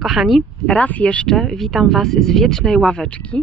Kochani, raz jeszcze witam Was z wiecznej ławeczki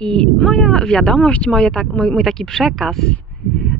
i moja wiadomość, moje tak, mój, mój taki przekaz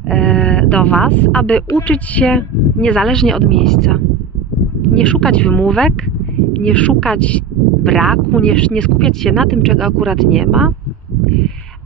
e, do Was, aby uczyć się niezależnie od miejsca. Nie szukać wymówek, nie szukać braku, nie, nie skupiać się na tym, czego akurat nie ma,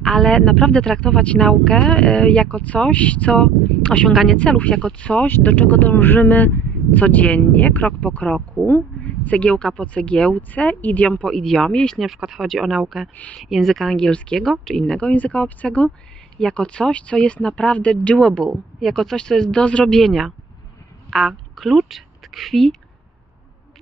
ale naprawdę traktować naukę e, jako coś, co osiąganie celów, jako coś, do czego dążymy codziennie, krok po kroku, cegiełka po cegiełce, idiom po idiomie, jeśli na przykład chodzi o naukę języka angielskiego czy innego języka obcego, jako coś, co jest naprawdę doable, jako coś, co jest do zrobienia. A klucz tkwi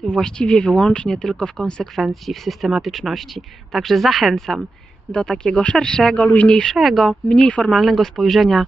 właściwie wyłącznie tylko w konsekwencji, w systematyczności. Także zachęcam do takiego szerszego, luźniejszego, mniej formalnego spojrzenia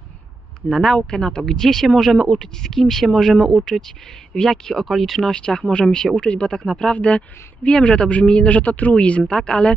na naukę, na to, gdzie się możemy uczyć, z kim się możemy uczyć, w jakich okolicznościach możemy się uczyć, bo tak naprawdę wiem, że to brzmi, że to truizm, tak, ale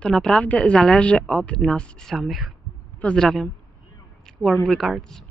to naprawdę zależy od nas samych. Pozdrawiam. Warm regards.